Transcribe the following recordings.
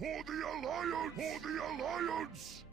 For the Alliance! For the Alliance!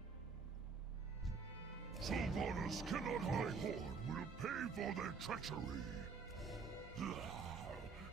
Sylvanas cannot hide. The Horde will pay for their treachery.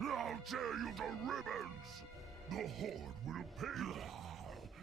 How dare you to ribbons! The Horde will pay.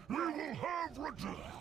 We will have return.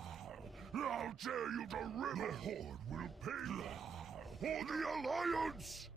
How dare you to ribbons! The Horde will pay. For the Alliance!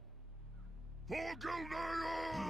For Gilneas!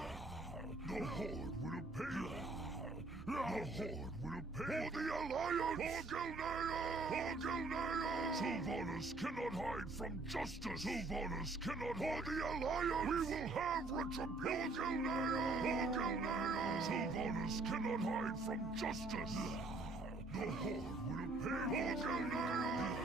The Horde will pay. The Horde will pay. For the Alliance! For Gilneas! For Gilneas! Sylvanas cannot hide from justice! Sylvanas cannot For the Alliance! We will have retribution! For Gilneas! For! Sylvanas cannot hide from justice! The Horde will pay. For Gilneas!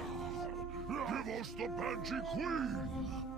Give us the Banshee Queen!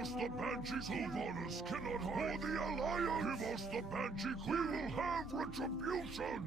Us the Banshee Sylvanas cannot hide. The Alliance! Give us the Banshee Queen! We will have retribution!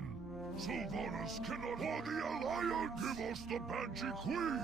Sylvanas cannot For the Alliance! Give us the Banshee Queen!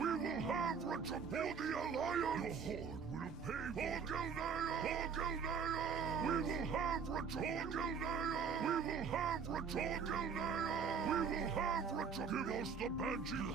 We will have retribution! For the Alliance! The Horde will pay for Gilneas! For Gilneas! We will have retribution! For Gilneas! We will have retribution! For! We will have retribution! Give us the Banshee!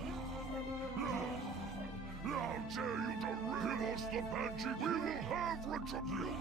How dare you to us the Banshee? We will have retribution!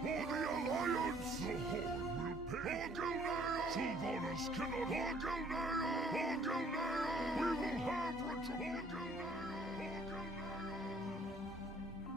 For the Alliance! The Horde will pay! For Gilneas! Sylvanas cannot For Gilneas! For Gilneas! We will have retribution! For Gilneas! For Gilneas!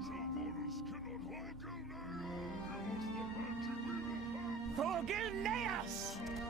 Sylvanas cannot For Gilneas! Give us the Banshee! We will have... For Gilneas!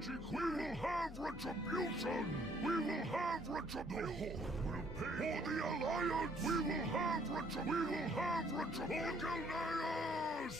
We will have retribution! We will have retribution! Will pay for the Alliance! We will have retribution! We will have retribution! For Gilneas!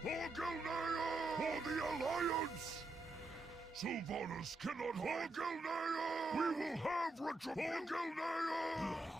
For Gilneas! For the Alliance! Sylvanas cannot hold Gilneas! We will have retribution! For Gilneas!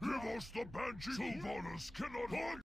Give us the Banshee! Sylvanas cannot hold